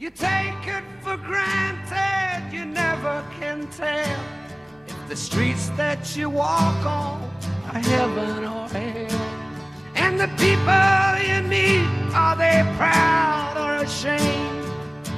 You take it for granted, you never can tell if the streets that you walk on are heaven or hell. And the people you meet, are they proud or ashamed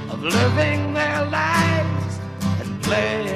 of living their lives and playing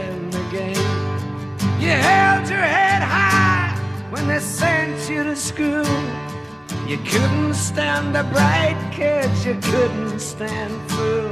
You couldn't stand the bright kids, you couldn't stand fool.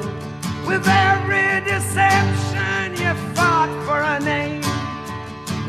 With every deception, you fought for a name.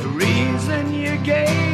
The reason you gave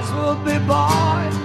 boys will be boys,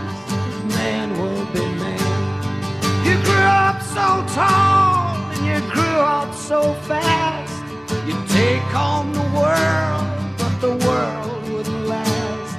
men will be men. You grew up so tall and you grew up so fast. You take on the world, but the world wouldn't last.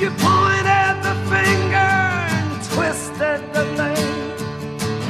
You pointed the finger and twisted the blade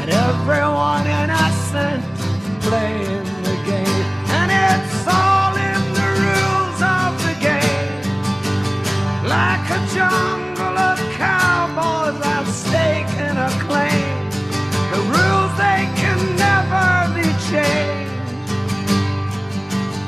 at everyone innocent playing. a jungle of cowboys at stake in a claim. The rules they can never be changed.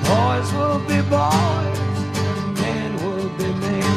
Boys will be boys, and men will be men.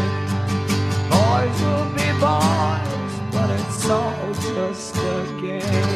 Boys will be boys, but it's all just a game.